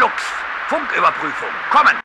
Lux. Funküberprüfung. Kommen.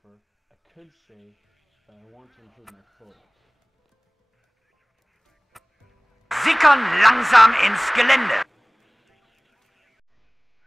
Sickern langsam ins Gelände.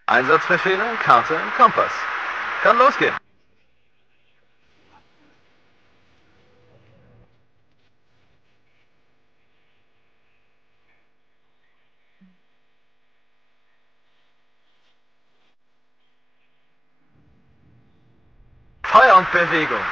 Einsatzbefehle, Karte, Kompass. Kann losgehen. Feuer und Bewegung.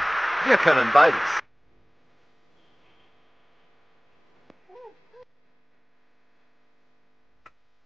Wir können beides.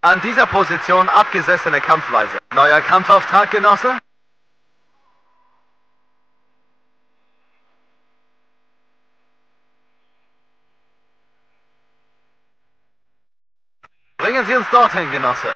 An dieser Position abgesessene Kampfweise. Neuer Kampfauftrag, Genosse? Bringen Sie uns dorthin, Genosse.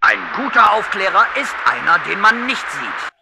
Ein guter Aufklärer ist einer, den man nicht sieht.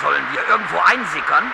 Sollen wir irgendwo einsickern?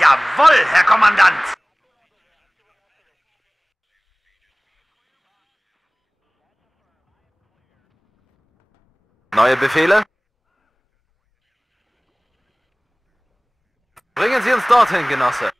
Jawohl, Herr Kommandant! Neue Befehle? Bringen Sie uns dorthin, Genosse.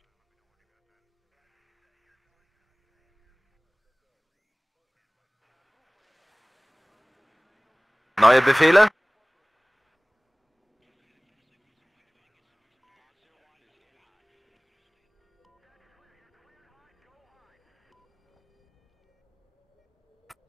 Neue Befehle?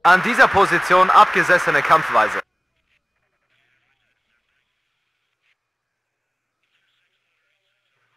An dieser Position abgesessene Kampfweise.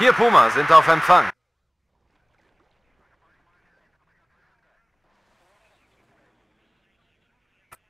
Hier Puma sind auf Empfang.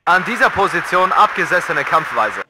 An dieser Position abgesessene Kampfweise.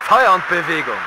Feuer und Bewegung.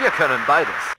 Wir können beides.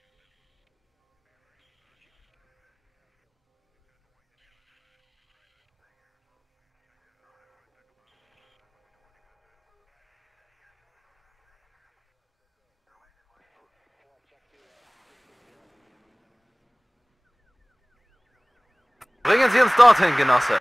Bringen Sie uns dorthin, Genosse.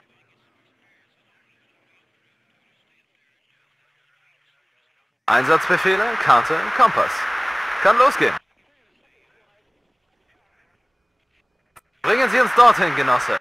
Einsatzbefehle, Karte, Kompass. Kann losgehen. Bringen Sie uns dorthin, Genosse.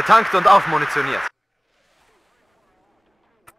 Betankt und aufmunitioniert.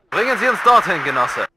Bringen Sie uns dorthin, Genosse.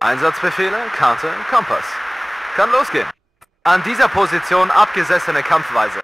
Einsatzbefehle, Karte, Kompass. Kann losgehen. An dieser Position abgesessene Kampfweise.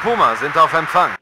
Puma sind auf Empfang.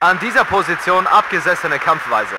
An dieser Position abgesessene Kampfweise.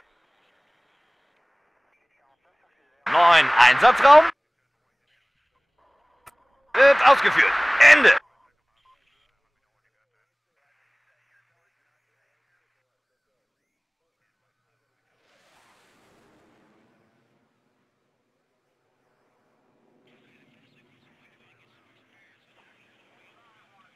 Neun Einsatzraum. Wird ausgeführt.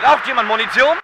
Braucht jemand Munition?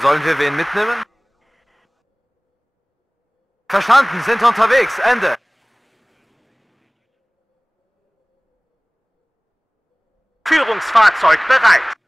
Sollen wir wen mitnehmen? Verstanden, sind unterwegs. Ende. Führungsfahrzeug bereit.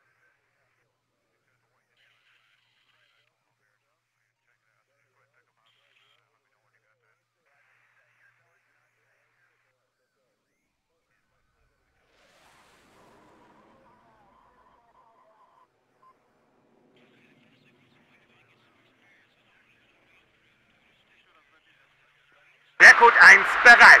Berghut 1 bereit.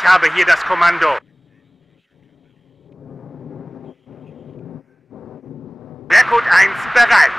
Ich habe hier das Kommando. Berghut 1 bereit.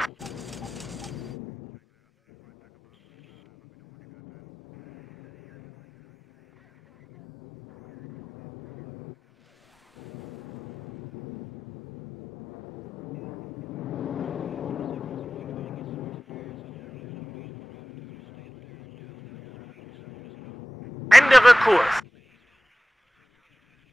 Ändere Kurs.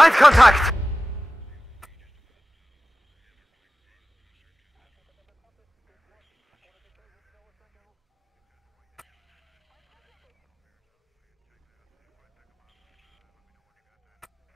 Feindkontakt!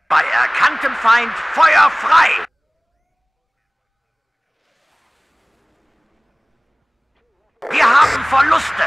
Bei erkanntem Feind Feuer frei! Wir haben Verluste!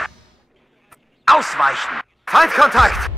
Ausweichen! Feindkontakt!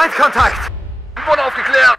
Feindkontakt! Wurde aufgeklärt!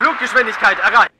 Fluggeschwindigkeit erreicht!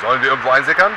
Sollen wir irgendwo einsickern?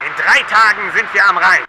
In drei Tagen sind wir am Rhein.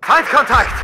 Feindkontakt!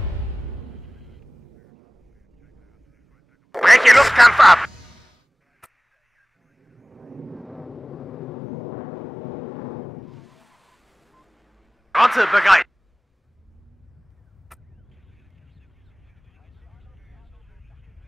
Rotte bereit!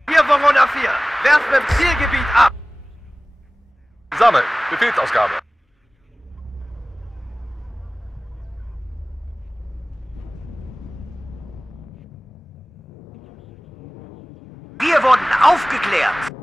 Hier Verona 4, werfen im Zielgebiet ab! Sammeln, Befehlsausgabe. Wir wurden aufgeklärt.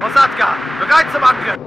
Osatka, bereit zum Angriff!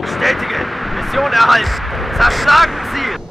Bestätige, Mission erhalten! Zerschlagen Ziel!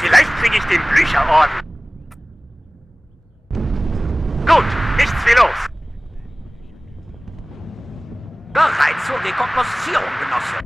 Vielleicht kriege ich den Blücherorden. Gut, nichts wie los. Bereit zur Rekognoszierung, Genosse.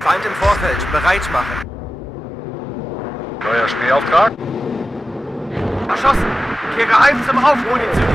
Feind im Vorfeld, bereit machen. Neuer Spähauftrag? Erschossen! Kehre heim zum Aufmunitionieren!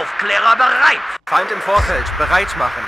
Aufklärer bereit! Feind im Vorfeld, bereit machen!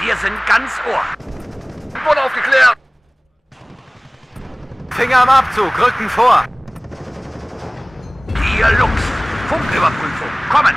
Wir sind ganz Ohr! Wurde aufgeklärt! Finger am Abzug, Rücken vor! Hier Lux! Funküberprüfung, kommen!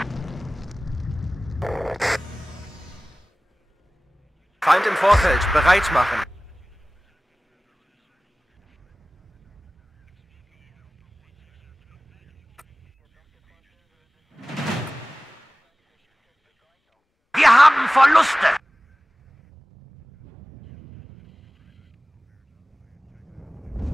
Feind im Vorfeld, bereit machen!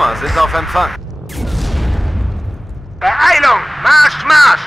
Puma, sind auf Empfang. Beeilung. Marsch, Marsch.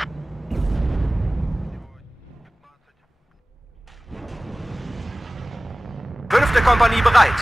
Fünfte Kompanie bereit.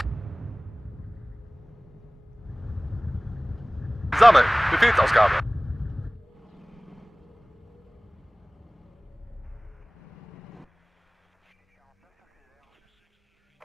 Sammeln. Befehlsausgabe.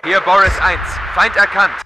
Hier Boris 1. Feind erkannt.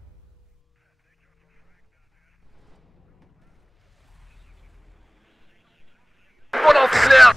Aufgeklärt.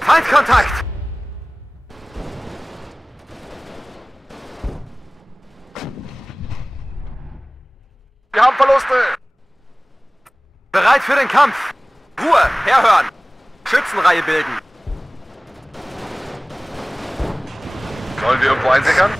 Feindkontakt. Wir haben Verluste. Bereit für den Kampf. Ruhe, herhören. Schützenreihe bilden. Sollen wir irgendwo einsickern?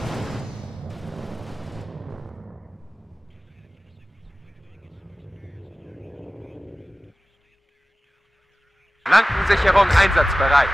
Flankensicherung einsatzbereit.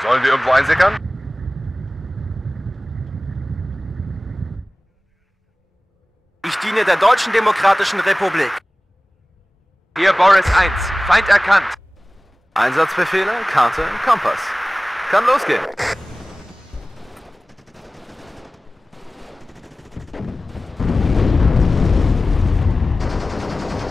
Sollen wir irgendwo einsickern? Ich diene der Deutschen Demokratischen Republik. Hier Boris 1. Feind erkannt. Einsatzbefehle, Karte, Kompass. Kann losgehen.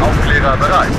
Aufklärer bereit.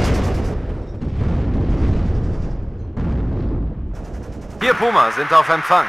Hier Puma, sind auf Empfang.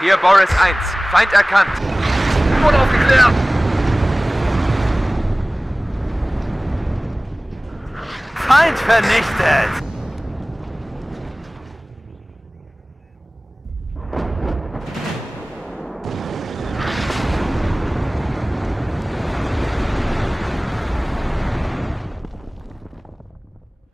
Hier Boris 1. Feind erkannt. Wurde aufgeklärt. Feind vernichtet.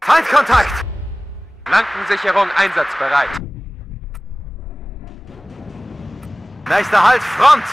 Feindkontakt. Flankensicherung einsatzbereit. Nächster Halt, Front.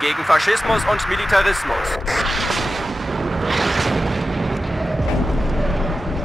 Gegen Faschismus und Militarismus.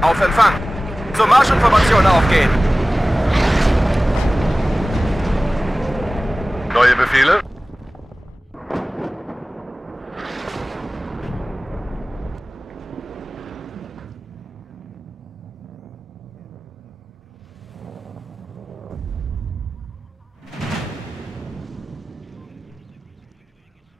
Auf Empfang. Zur Marschinformation aufgehen. Neue Befehle?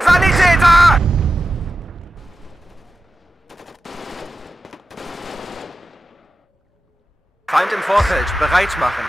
Sanitäter! Feind im Vorfeld, bereit machen.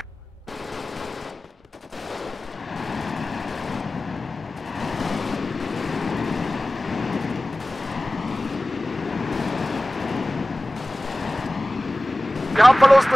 Wir haben Verluste.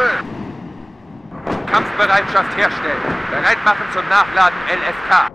Kampfbereitschaft herstellen. Bereit machen zum Nachladen LFK.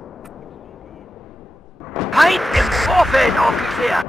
Feind im Vorfeld aufgeklärt.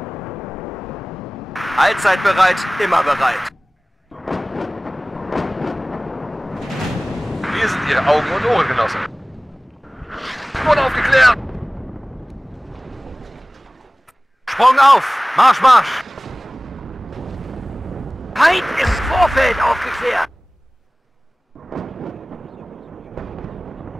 Allzeit bereit, immer bereit. Wir sind Ihre Augen- und Ohrengenossen. Wurde aufgeklärt. Sprung auf! Marsch, Marsch! Feind im Vorfeld aufgeklärt.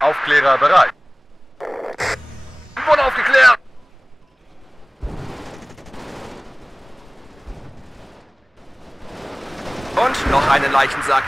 Aufklärer bereit. Wurde aufgeklärt. Und noch einen Leichensack.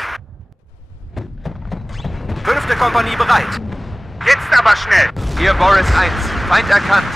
Fünfte Kompanie bereit. Jetzt aber schnell! Hier Boris 1. Feind erkannt.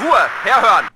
Ruhe, herhören.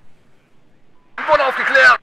Wurde aufgeklärt!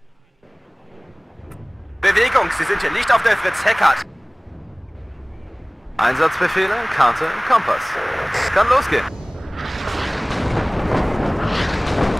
Bewegung, Sie sind hier nicht auf der Fritz Heckert. Einsatzbefehle, Karte, Kompass. Kann losgehen.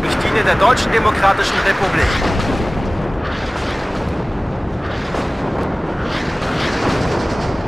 Ich diene der Deutschen Demokratischen Republik.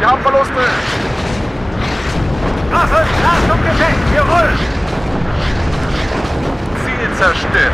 Wir haben Verluste! Waffe, Ladung gedeckt, wir rollen! Ziel zerstört.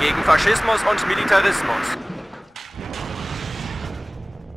Gegen Faschismus und Militarismus.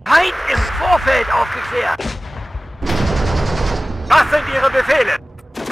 Feind im Vorfeld aufgeklärt! Was sind Ihre Befehle?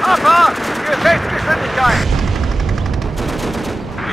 Papa, Gefechtsgeschwindigkeit!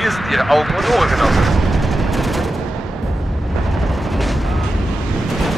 Wir sind Ihre Augen- und Ohrgenossen.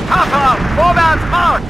Papa, vorwärts, Marsch!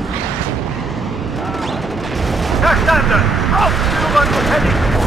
Verstanden! Aufführen und Helikopter!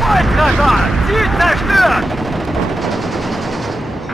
Volltreffer! Ziel zerstört!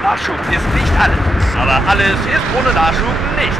Nachschub ist nicht alles, aber alles ist ohne Nachschub nichts.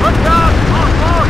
Rückwärts, auf, auf!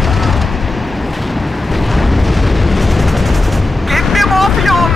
Gib mir Morphium!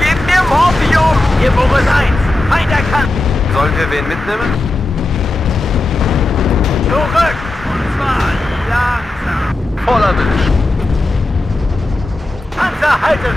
Gib mir Morphium! Hier Boris 1, Feind erkannt! Sollen wir wen mitnehmen? Zurück! Und zwar langsam! Voller Wisch. Panzer halten!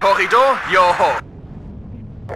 Korridor, Joho.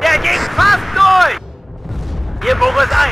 Der ging fast durch! Hier Boris 1,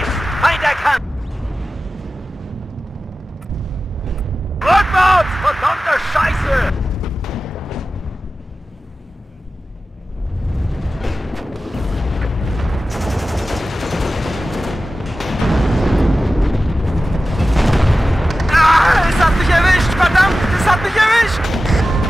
hat mich erwischt.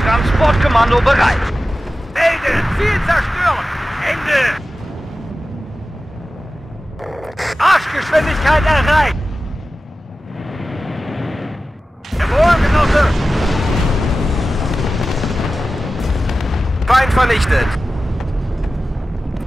Transportkommando bereit. Melden, Ziel zerstören! Ende! Arschgeschwindigkeit erreicht! Jawohl, Genosse! Feind vernichtet.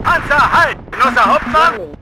Panzer, halt! Genosse Hauptmann!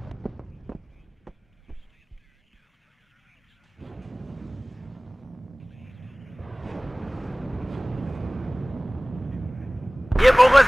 Hier Boris 1,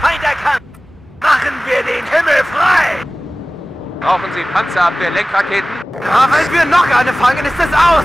Feind erkannt! Machen wir den Himmel frei! Brauchen Sie Panzerabwehr-Lenkraketen? Ja, wenn wir noch eine fangen, ist es aus.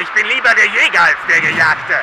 Ich bin lieber der Jäger als der Gejagte.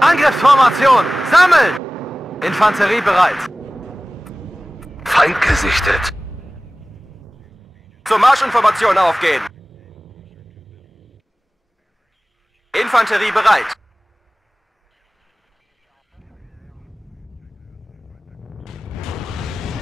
Angriffsformation, sammeln. Infanterie bereit. Feind gesichtet. Zur Marschinformation aufgehen. Infanterie bereit.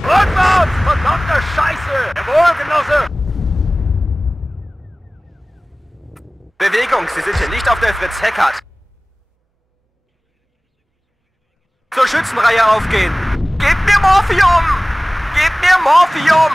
Rückwärts! Verdammte Scheiße! Jawohl, Genosse! Bewegung, Sie sind hier nicht auf der Fritz Heckert. Zur Schützenreihe aufgehen. Gebt mir Morphium! Gebt mir Morphium!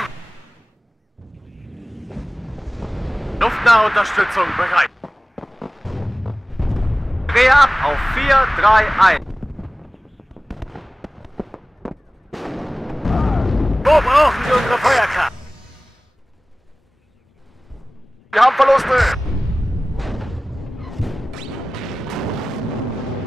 Luftnahe Unterstützung bereit. Dreh ab auf 4, 3, 1. Wo brauchen Sie unsere Feuerkraft? Wir haben Verluste.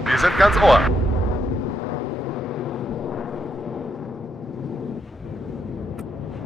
Wir sind ganz Ohr.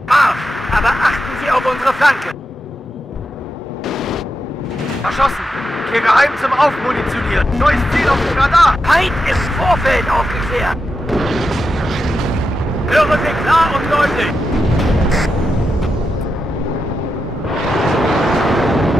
Marsch! Aber achten Sie auf unsere Flanke! Verschossen. Kehre heim zum Aufmunitionieren. Neues Ziel auf dem Radar. Feind im Vorfeld aufgeklärt! Höre Sie klar und deutlich!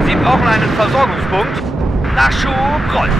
Sie brauchen einen Versorgungspunkt. Nachschub rollt.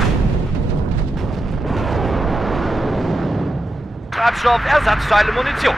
Treibstoff, Ersatzteile, Munition.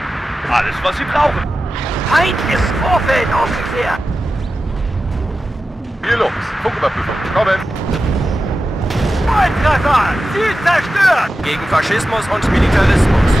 Alles, was Sie brauchen. Feind im Vorfeld aufgeklärt! Hier los. Funküberprüfung. Kommen. Volltreffer! Ziel zerstört! Gegen Faschismus und Militarismus.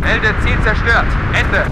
Melde Ziel zerstört. Ende.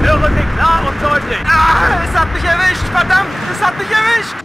Höre Sie klar und deutlich! Ah, es hat mich erwischt! Verdammt, es hat mich erwischt!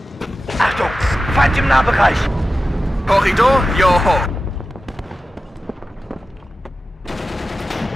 Achtung, Feind im Nahbereich. Korridor, Joho.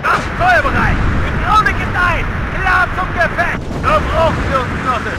Das Feuerbereit! Hydraulik ist ein! Klar zum Gefecht! Da brauchen wir uns, Genosse!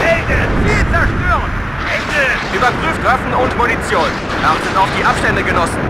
Melde! Ziel zerstören! Ende! Überprüft Waffen und Munition. Achtet auf die Abstände, Genossen.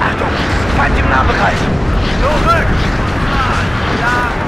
Achtung, Feind im Nahbereich. Zurück! Ja!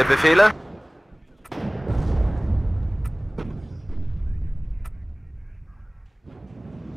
Neue Befehle?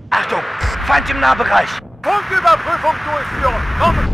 Achtung, Feind im Nahbereich. Funküberprüfung durchführen! Kommen!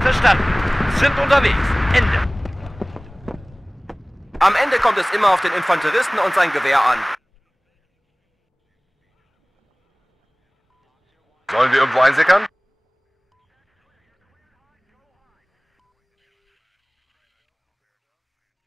Verstanden. Sind unterwegs. Ende. Am Ende kommt es immer auf den Infanteristen und sein Gewehr an. Sollen wir irgendwo einsickern?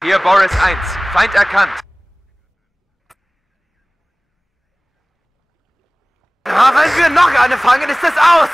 Hier Boris 1. Feind erkannt. Ja, wenn wir noch eine fangen, ist es aus!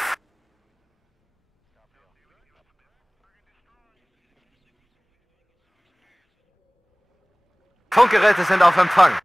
Funkgeräte sind auf Empfang.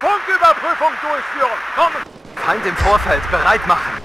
Funküberprüfung durchführen! Kommen! Feind im Vorfeld, bereit machen.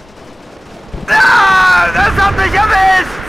Ah, das hat mich erwischt!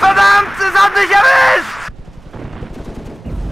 Verdammt, es hat mich erwischt!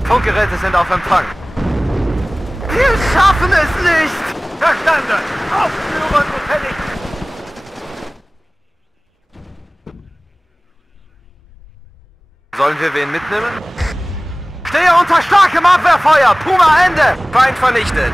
Funkgeräte sind auf Empfang. Wir schaffen es nicht! Verstanden! Aufführen gefällig! Sollen wir wen mitnehmen? Stehe unter starkem Abwehrfeuer! Puma Ende! Feind vernichtet.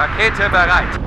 Rakete bereit.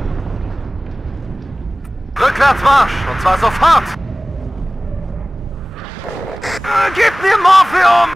Rückwärtsmarsch! Und zwar sofort! Äh, Gib mir Morphium!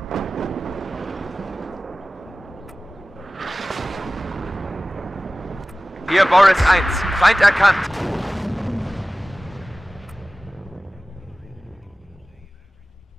Hier Boris 1. Feind erkannt.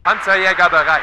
Panzerjäger bereit.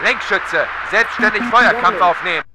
Lenkschütze. Selbstständig Feuerkampf aufnehmen.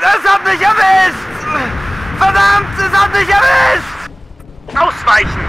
Das hat mich erwischt! Verdammt, es hat mich erwischt! Ausweichen.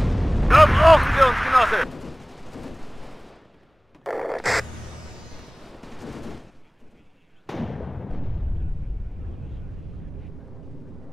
Da brauchen wir uns, Genosse!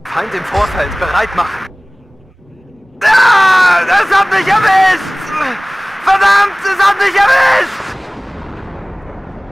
Feind im Vorfeld, bereit machen! Ah, das hat mich erwischt! Verdammt, es hat mich erwischt!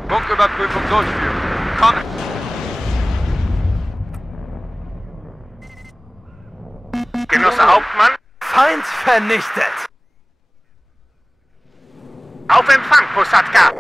Funküberprüfung durchführen. Kommen. Genosse Hauptmann, Feind vernichtet! auf Empfang, Posatka!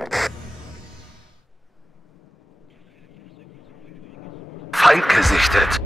Feind gesichtet.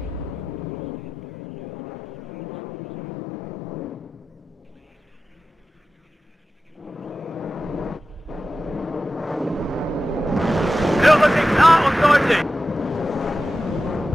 Höre Sie klar und deutlich!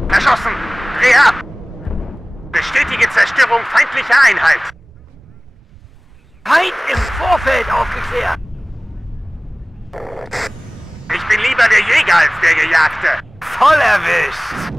Verschossen! Dreh ab! Zerstörung feindlicher Einheit! Feind im Vorfeld aufgeklärt! Ich bin lieber der Jäger als der Gejagte! Voll erwischt!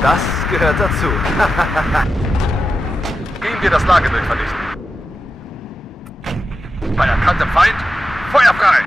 Das gehört dazu. Gehen wir das Lagebild vernichten. Bei erkanntem Feind, Feuer frei!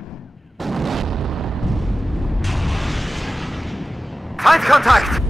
Feindkontakt!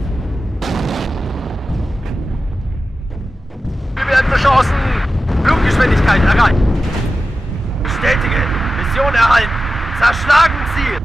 Wir werden beschossen! Fluggeschwindigkeit erreicht. Bestätige! Mission erhalten! Zerschlagen Ziel!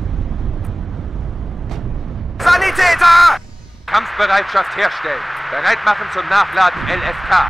Sanitäter! Kampfbereitschaft herstellen. Bereit machen zum Nachladen LFK.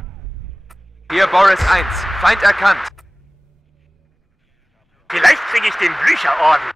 Hier Boris 1. Feind erkannt. dem Blücherorden.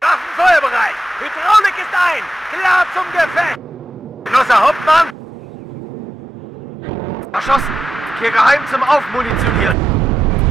Waffen! Hydraulik ist ein! Klar zum Gefecht! Genosse Hauptmann! Erschossen! Kehre heim zum Aufmunitionieren!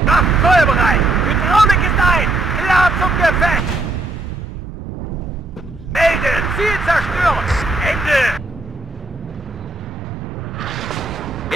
Waffen feuerbereit! Hydraulik ist ein! Klar zum Gefecht! Melden! Ziel zerstören! Ende!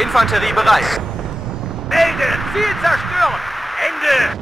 Infanterie bereit! Melden! Ziel zerstören! Ende!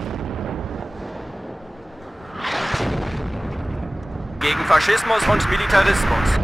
Gegen Faschismus und Militarismus.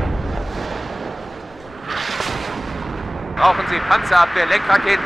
Brauchen Sie Panzerabwehr-Lenkraketen?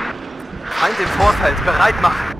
Feind im Vorfeld bereit machen.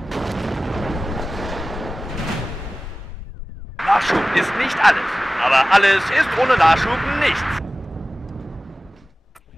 Nachschub ist nicht alles. Aber alles ist ohne Nachschub nichts.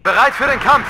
Bereit für den Kampf.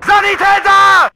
Sanitäter!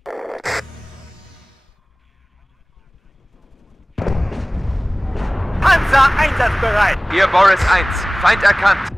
Panzer einsatzbereit. Hier Boris 1. Feind erkannt.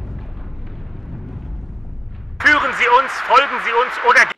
Führen Sie uns, folgen Sie uns oder